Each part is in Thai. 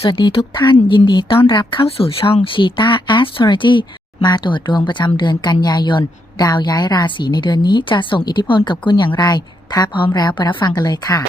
สวัสดีทุกท่านยินดีต้อนรับเข้าสู่ช่อง Cheetah Astrology มาตรวจดวงประจำเดือนกันยายน ดาวย้ายราศีในเดือนนี้จะส่งอิทธิพลกับคุณอย่างไร ถ้าพร้อมแล้วไปรับฟังกันเลยค่ะ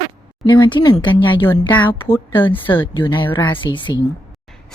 ในวันที่ 1 กันยายน ดาวพุธเดินเสิร์ชอยู่ในราศีสิงห์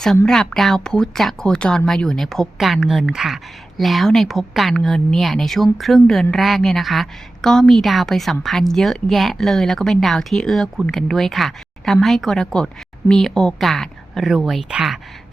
สำหรับดาวพุธจะโคจรมาอยู่ในภพการเงินค่ะ แล้วในภพการเงินเนี่ยในช่วงครึ่งเดือนแรกเนี่ยนะคะ ก็มีดาวไปสัมพันธ์เยอะแยะเลย แล้วก็เป็นดาวที่เอื้อคุณกันด้วยค่ะทำให้กรกฎ มีโอกาสรวยค่ะ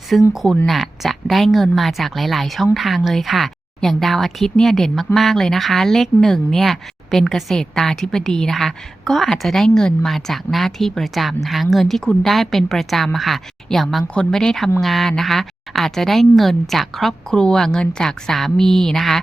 ซึ่งคุณน่ะจะได้เงินมาจากหลาย ๆ ช่องทางเลยค่ะ อย่างดาวอาทิตย์เนี่ยเด่นมาก ๆ เลยนะคะ เลขหนึ่งเนี่ยเป็นเกษตรตาธิบดีนะคะ ก็อาจจะได้เงินมาจากหน้าที่ประจำนะคะ เงินที่คุณได้เป็นประจำอะค่ะ อย่างบางคนไม่ได้ทำงานนะคะ อาจจะได้เงินจากครอบครัว เงินจากสามีนะคะ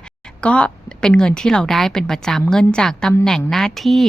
ก็เป็นเงินที่เราได้เป็นประจำเงินจากตำแหน่งหน้าที่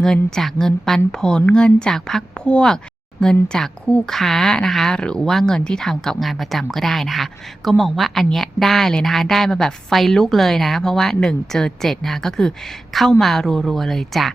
เงินจากเงินปันผล เงินจากพักพวก เงินจากคู่ค้านะคะ หรือว่าเงินที่ทำกับงานประจำก็ได้นะคะ ก็มองว่าอันเนี้ยได้เลยนะคะ ได้มาแบบไฟลุกเลยนะ เพราะว่า 1 เจอ7นะคะก็คือเข้ามารัวๆเลยจ้ะ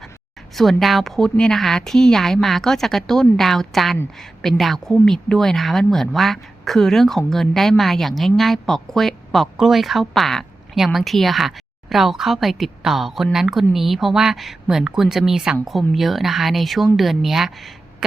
ส่วนดาวพุธเนี่ยนะคะ ที่ย้ายมาก็จะกระตุ้นดาวจันทร์ เป็นดาวคู่มิตรด้วยนะคะ มันเหมือนว่าคือเรื่องของเงินได้มาอย่างง่าย ๆ ปอกกล้วยปอกกล้วยเข้าปาก อย่างบางทีอะค่ะ เราเข้าไปติดต่อคนนั้นคนนี้ เพราะว่าเหมือนคุณจะมีสังคมเยอะนะคะ ในช่วงเดือนเนี้ย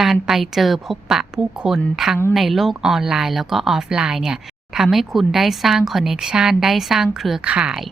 การไปเจอพบปะผู้คนทั้งในโลกออนไลน์แล้วก็ออฟไลน์เนี่ยทำให้คุณได้สร้างคอนเน็ชันได้สร้างเครือข่าย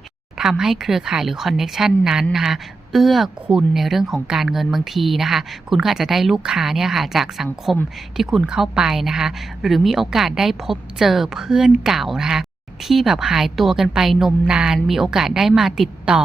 ทำให้เครือข่ายหรือคอนเน็ชันนั้นนะคะเอื้อคุณในเรื่องของการเงินบางทีนะคะ คุณก็อาจจะได้ลูกค้าเนี่ยค่ะจากสังคมที่คุณเข้าไปนะคะ หรือมีโอกาสได้พบเจอเพื่อนเก่านะคะ ที่แบบหายตัวกันไปนมนาน มีโอกาสได้มาติดต่อ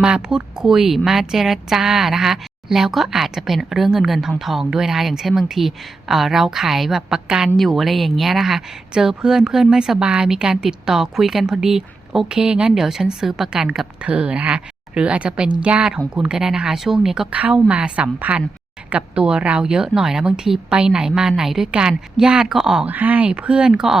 มาพูดคุย มาเจรจานะคะ แล้วก็อาจจะเป็นเรื่องเงินเงินทองทองด้วยนะคะ อย่างเช่นบางทีเเราขายแบบประกันอยู่อะไรอย่างเงี้ยนะคะ เจอเพื่อนเพื่อนไม่สบายมีการติดต่อคุยกันพอดี โอเค งั้นเดี๋ยวฉันซื้อประกันกับเธอนะคะ หรืออาจจะเป็นญาติของคุณก็ได้นะคะ ช่วงนี้ก็เข้ามาสัมพันธ์กับตัวเราเยอะหน่อยนะบางทีไปไหนมาไหนด้วยกัน ญาติก็ออกให้เพื่อนก็อ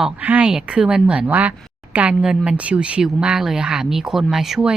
อกให้คือมันเหมือนว่า การเงินมันชิวๆมากเลยค่ะ มีคนมาช่วย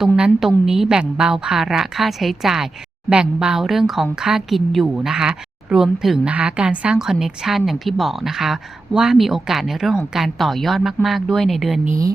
ตรงนั้นตรงนี้แบ่งเบาภาระค่าใช้จ่าย แบ่งเบาเรื่องของค่ากินอยู่นะคะ รวมถึงนะคะการสร้างคอนเน็ชันอย่างที่บอกนะคะ ว่ามีโอกาสในเรื่องของการต่อยอดมาก ๆ ด้วยในเดือนนี้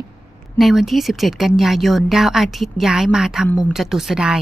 ในวันที่ 17 กันยายน ดาวอาทิตย์ย้ายมาทำมุมจตุสดาย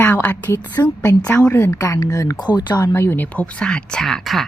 ดาวอาทิตย์ซึ่งเป็นเจ้าเรือนการเงินโคจรมาอยู่ในภพสหัสฉะค่ะ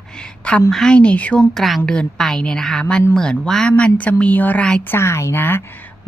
ทำให้ในช่วงกลางเดือนไปเนี่ยนะคะ มันเหมือนว่ามันจะมีรายจ่ายนะ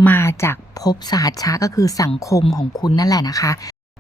มาจากภพสหัสฉะก็คือสังคมของคุณนั่นแหละนะคะ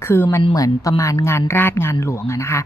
คือมันเหมือนประมาณงานราชงานหลวงอะนะคะ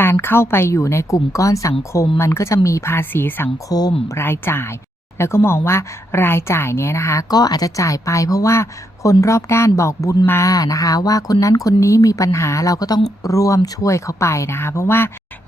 การเข้าไปอยู่ในกลุ่มก้อนสังคม มันก็จะมีภาษีสังคม รายจ่าย แล้วก็มองว่ารายจ่ายเนี้ยนะคะ ก็อาจจะจ่ายไปเพราะว่าคนรอบด้านบอกบุญมานะคะ ว่าคนนั้นคนนี้มีปัญหาเราก็ต้องร่วมช่วยเขาไปนะคะ เพราะว่า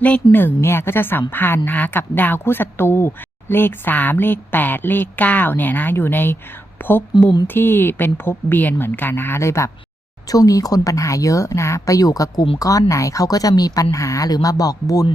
เลขหนึ่งเนี่ยก็จะสัมพันธ์นะคะกับดาวคู่ศัตรูเลขสามเลขแปดเลขเก้าเนี่ยนะอยู่ในภพมุมที่เป็นภพเบียนเหมือนกันนะคะเลยแบบ ช่วงนี้คนปัญหาเยอะนะ ไปอยู่กับกลุ่มก้อนไหนเขาก็จะมีปัญหาหรือมาบอกบุญ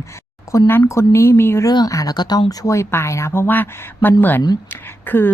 คนนั้นคนนี้มีเรื่องอะแล้วก็ต้องช่วยไปนะ เพราะว่ามันเหมือนคือ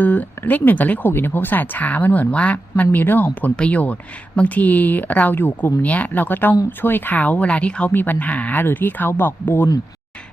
เลขหนึ่งกับเลขหกอยู่ในภพศาสตร์ช้ามันเหมือนว่ามันมีเรื่องของผลประโยชน์ บางทีเราอยู่กลุ่มเนี้ยเราก็ต้องช่วยเขาเวลาที่เขามีปัญหาหรือที่เขาบอกบุญ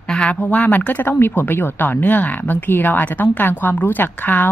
นะคะเพราะว่ามันก็จะต้องมีผลประโยชน์ต่อเนื่องอะบางทีเราอาจจะต้องการความรู้จากเขา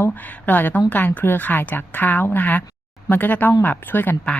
เราอาจจะต้องการเครือข่ายจากเขานะคะ มันก็จะต้องแบบช่วยกันไป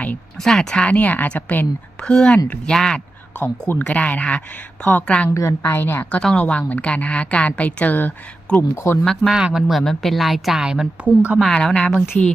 สหัสช้าเนี่ยอาจจะเป็นเพื่อนหรือญาติของคุณก็ได้นะคะ พอกลางเดือนไปเนี่ยก็ต้องระวังเหมือนกันนะคะ การไปเจอกลุ่มคนมาก ๆ มันเหมือนมันเป็นรายจ่ายมันพุ่งเข้ามาแล้วนะ บางที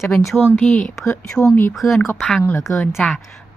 จะเป็นช่วงที่เพื่อช่วงนี้เพื่อนก็พังเหลือเกินจ้ะ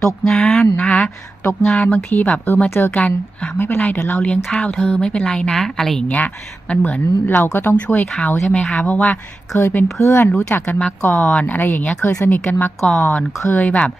ตกงานนะคะ ตกงานบางทีแบบเออมาเจอกันอะไม่เป็นไรเดี๋ยวเราเลี้ยงข้าวเธอไม่เป็นไรนะ อะไรอย่างเงี้ย มันเหมือนเราก็ต้องช่วยเขาใช่ไหมคะ เพราะว่าเคยเป็นเพื่อนรู้จักกันมาก่อน อะไรอย่างเงี้ยเคยสนิทกันมาก่อน เคยแบบ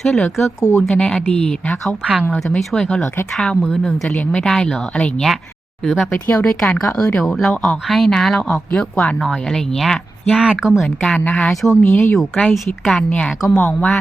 ช่วยเหลือเกื้อกูลกันในอดีตนะเขาพังเราจะไม่ช่วยเขาเหรอแค่ข้าวมื้อหนึ่งจะเลี้ยงไม่ได้เหรออะไรอย่างเงี้ย หรือแบบไปเที่ยวด้วยกันก็เออเดี๋ยวเราออกให้นะ เราออกเยอะกว่าหน่อยอะไรอย่างเงี้ย ญาติก็เหมือนกันนะคะ ช่วงนี้เนี่ยอยู่ใกล้ชิดกันเนี่ยก็มองว่า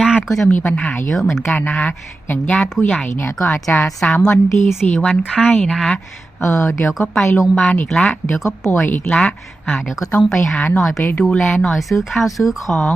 ญาติก็จะมีปัญหาเยอะเหมือนกันนะคะ อย่างญาติผู้ใหญ่เนี่ยก็อาจจะ 3 วันดี 4 วันไข้นะคะเออเดี๋ยวก็ไปโรงพยาบาลอีกละ เดี๋ยวก็ป่วยอีกละอ่าเดี๋ยวก็ต้องไปหาหน่อยไปดูแลหน่อยซื้อข้าวซื้อของ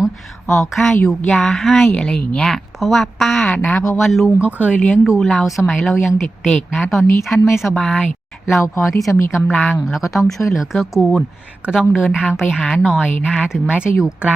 ออกค่ายูกยาให้อะไรอย่างเงี้ย เพราะว่าป้านะ เพราะว่าลุงเขาเคยเลี้ยงดูเราสมัยเรายังเด็กๆนะ ตอนนี้ท่านไม่สบาย เราพอที่จะมีกำลังแล้วก็ต้องช่วยเหลือเกื้อกูล ก็ต้องเดินทางไปหาหน่อยนะคะ ถึงแม้จะอยู่ไกล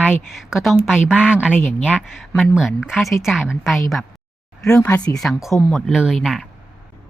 ก็ต้องไปบ้างอะไรอย่างเงี้ย มันเหมือนค่าใช้จ่ายมันไปแบบ เรื่องภาษีสังคมหมดเลยน่ะ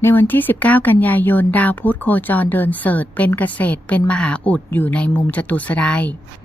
ในวันที่ 19 กันยายน ดาวพุธโคจรเดินเสิร์ชเป็นเกษตร เป็นมหาอุดอยู่ในมุมจตุสได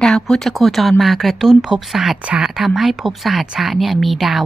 ดาวพุธจะโคจรมากระตุ้นภพสหัชชะทำให้ภพสหัชชะเนี่ยมีดาว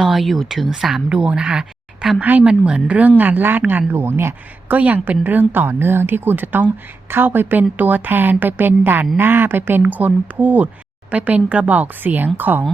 ลอยอยู่ถึง 3 ดวงนะคะ ทำให้มันเหมือนเรื่องงานลาดงานหลวงเนี่ยก็ยังเป็นเรื่องต่อเนื่องที่คุณจะต้องเข้าไปเป็นตัวแทน ไปเป็นด่านหน้า ไปเป็นคนพูด ไปเป็นกระบอกเสียงของ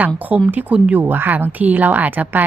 สังคมที่คุณอยู่อะค่ะบางทีเราอาจจะไป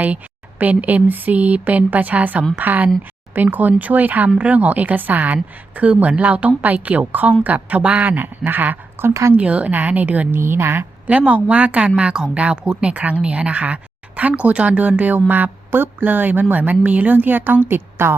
เป็น MC เป็นประชาสัมพันธ์ เป็นคนช่วยทำเรื่องของเอกสาร คือเหมือนเราต้องไปเกี่ยวข้องกับชาวบ้านอะนะคะ ค่อนข้างเยอะนะในเดือนนี้นะและมองว่าการมาของดาวพุธในครั้งนี้นะคะ ท่านโคจรเดินเร็วมาปุ๊บเลยมันเหมือนมันมีเรื่องที่จะต้องติดต่อ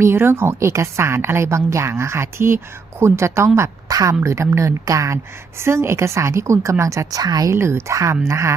มีเรื่องของเอกสารอะไรบางอย่างอะค่ะที่คุณจะต้องแบบทำหรือดำเนินการ ซึ่งเอกสารที่คุณกำลังจะใช้หรือทำนะคะ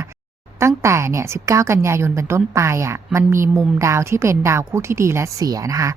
ตั้งแต่เนี่ย 19 กันยายนเป็นต้นไปอะ่ะมันมีมุมดาวที่เป็นดาวคู่ที่ดีและเสียนะคะ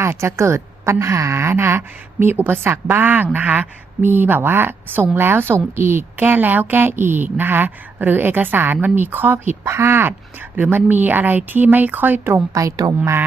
อาจจะเกิด ปัญหานะคะมีอุปสรรคบ้างนะคะ มีแบบว่าส่งแล้วส่งอีก แก้แล้วแก้อีกนะคะ หรือเอกสารมันมีข้อผิดพลาด หรือมันมีอะไรที่ไม่ค่อยตรงไปตรงมา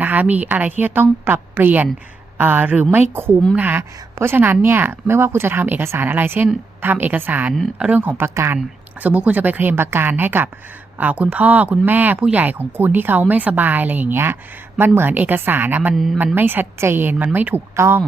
นะคะ มีอะไรที่จะต้องปรับเปลี่ยนหรือไม่คุ้มนะคะ เพราะฉะนั้นเนี่ยไม่ว่าคุณจะทำเอกสารอะไร เช่นทำเอกสารเรื่องของประกัน สมมุติคุณจะไปเคลมประกันให้กับคุณพ่อคุณแม่ผู้ใหญ่ของคุณที่เขาไม่สบายอะไรอย่างเงี้ย มันเหมือนเอกสารนะมันมันไม่ชัดเจน มันไม่ถูกต้อง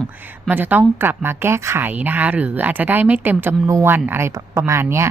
มันจะต้องกลับมาแก้ไขนะคะ หรืออาจจะได้ไม่เต็มจำนวนอะไรประมาณเนี้ย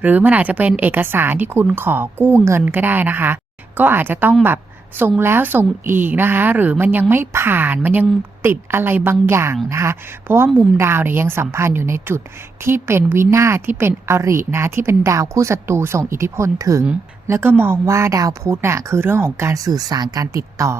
หรือมันอาจจะเป็นเอกสารที่คุณขอกู้เงินก็ได้นะคะ ก็อาจจะต้องแบบ ส่งแล้วส่งอีกนะคะ หรือมันยังไม่ผ่านมันยังติดอะไรบางอย่างนะคะ เพราะว่ามุมดาวเนี่ยยังสัมพันธ์อยู่ในจุดที่เป็นวินาศที่เป็นอรินะที่เป็นดาวคู่ศัตรูส่งอิทธิพลถึง แล้วก็มองว่าดาวพุธน่ะคือเรื่องของการสื่อสารการติดต่อ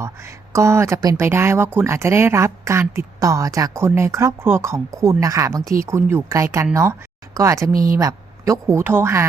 ก็จะเป็นไปได้ว่าคุณอาจจะได้รับการติดต่อจากคนในครอบครัวของคุณนะคะบางทีคุณอยู่ไกลกันเนาะก็อาจจะมีแบบยกหูโทรหา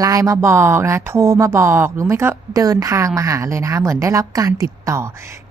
ไลน์มาบอกนะโทรมาบอกหรือไม่ก็เดินทางมาหาเลยนะคะเหมือนได้รับการติดต่อ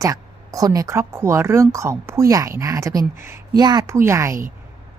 จากคนในครอบครัวเรื่องของผู้ใหญ่นะอาจจะเป็นญาติผู้ใหญ่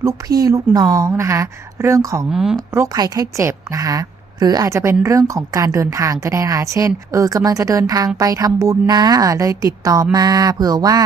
ลูกพี่ลูกน้องนะคะเรื่องของโรคภัยไข้เจ็บนะคะหรืออาจจะเป็นเรื่องของการเดินทางก็ได้นะคะ เช่น เออกำลังจะเดินทางไปทำบุญนะเออเลยติดต่อมา เผื่อว่า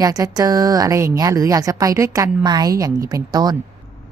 อยากจะเจออะไรอย่างเงี้ย หรืออยากจะไปด้วยกันไหมอย่างนี้เป็นต้น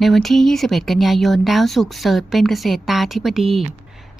ในวันที่ 21 กันยายน ดาวศุกร์เสิร์ชเป็นเกษตรตาธิบดี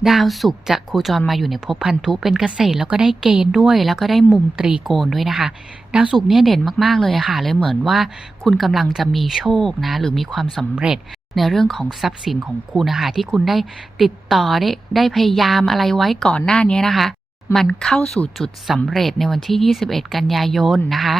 ดาวศุกร์จะโคจรมาอยู่ในภพพันธุเป็นเกษตรแล้วก็ได้เกณฑ์ด้วย แล้วก็ได้มุมตรีโกณด้วยนะคะ ดาวศุกร์เนี่ยเด่นมากๆเลยค่ะ เลยเหมือนว่าคุณกำลังจะมีโชคนะ หรือมีความสำเร็จในเรื่องของทรัพย์สินของคุณนะคะที่คุณได้ติดต่อได้ได้พยายามอะไรไว้ก่อนหน้านี้นะคะ มันเข้าสู่จุดสำเร็จในวันที่ 21 กันยายนนะคะ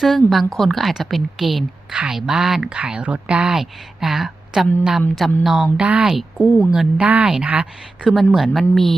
ซึ่งบางคนก็อาจจะเป็นเกณฑ์ขายบ้านขายรถได้นะจำนำจำนองได้กู้เงินได้นะคะ คือมันเหมือนมันมี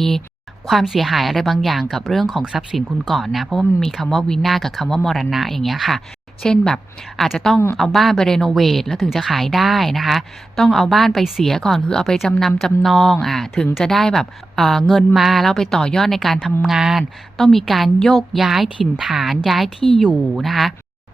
ความเสียหายอะไรบางอย่างกับเรื่องของทรัพย์สินคุณก่อนนะ เพราะว่ามันมีคำว่าวินาศกับคำว่ามรณะอย่างเงี้ยค่ะ เช่นแบบอาจจะต้องเอาบ้านไปรีโนเวทแล้วถึงจะขายได้นะคะ ต้องเอาบ้านไปเสียก่อนคือเอาไปจำนำจำนองอะถึงจะได้แบบเเงินมาแล้วไปต่อยอดในการทำงาน ต้องมีการโยกย้ายถิ่นฐานย้ายที่อยู่นะคะ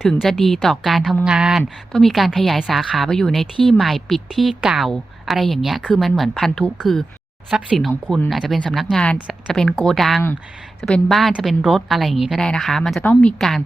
ถึงจะดีต่อการทำงาน ต้องมีการขยายสาขาไปอยู่ในที่ใหม่ปิดที่เก่า อะไรอย่างเงี้ย คือมันเหมือนพันธุคือทรัพย์สินของคุณอาจจะเป็นสำนักงานจะจะเป็นโกดัง จะเป็นบ้านจะเป็นรถอะไรอย่างงี้ก็ได้นะคะ มันจะต้องมีการ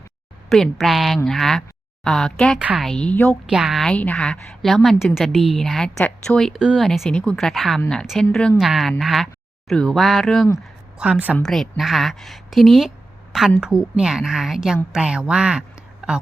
เปลี่ยนแปลงนะคะแก้ไขโยกย้ายนะคะ แล้วมันจึงจะดีนะคะจะช่วยเอื้อในสิ่งที่คุณกระทำน่ะเช่นเรื่องงานนะคะหรือว่าเรื่องความสำเร็จนะคะ ทีนี้พันธุเนี่ยนะคะยังแปลว่า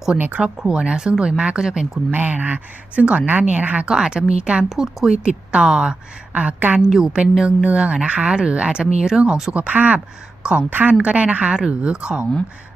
คนในครอบครัวนะซึ่งโดยมากก็จะเป็นคุณแม่นะคะซึ่งก่อนหน้านี้นะคะก็อาจจะมีการพูดคุยติดต่ออการอยู่เป็นเนืองๆอะนะคะหรืออาจจะมีเรื่องของสุขภาพของท่านก็ได้นะคะ หรือของ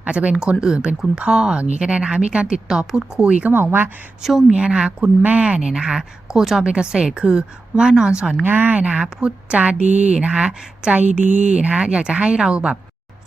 อาจจะเป็นคนอื่นเป็นคุณพ่ออย่างนี้ก็ได้นะคะ มีการติดต่อพูดคุยก็มองว่าช่วงนี้นะคะคุณแม่เนี่ยนะคะ โคจรเป็นเกษตรคือว่านอนสอนง่ายนะคะพูดจาดีนะคะ ใจดีนะคะอยากจะให้เราแบบ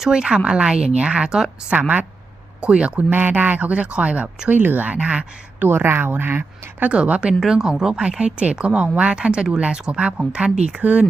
ช่วยทำอะไรอย่างเงี้ยค่ะก็สามารถ คุยกับคุณแม่ได้ เขาก็จะคอยแบบช่วยเหลือนะคะ ตัวเรานะคะถ้าเกิดว่าเป็นเรื่องของโรคภัยไข้เจ็บก็มองว่าท่านจะดูแลสุขภาพของท่านดีขึ้น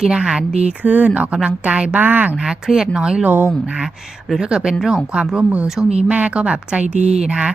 กินอาหารดีขึ้นออกกำลังกายบ้างนะคะเครียดน้อยลงนะคะหรือถ้าเกิดเป็นเรื่องของความร่วมมือช่วงนี้แม่ก็แบบใจดีนะคะ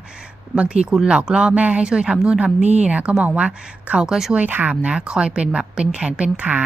บางทีคุณหลอกล่อแม่ให้ช่วยทำนู่นทำนี่นะก็มองว่าเขาก็ช่วยทำนะ คอยเป็นแบบเป็นแขนเป็นขา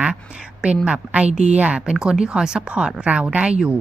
เป็นแบบไอเดีย เป็นคนที่คอยซัพพอร์ตเราได้อยู่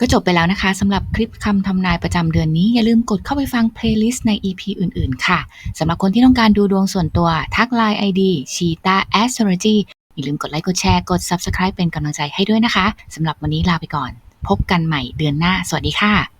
ก็จบไปแล้วนะคะสำหรับคลิปคำทำนายประจำเดือนนี้ อย่าลืมกดเข้าไปฟังเพลย์ลิสต์ใน EP อื่นๆ ค่ะสำหรับคนที่ต้องการดูดวงส่วนตัวทักไลน์ ID c h e e t a Astrology อย่าลืมกดไลค์กดแชร์กด Subscribe เป็นกำลังใจให้ด้วยนะคะสำหรับวันนี้ลาไปก่อน พบกันใหม่เดือนหน้า สวัสดีค่ะ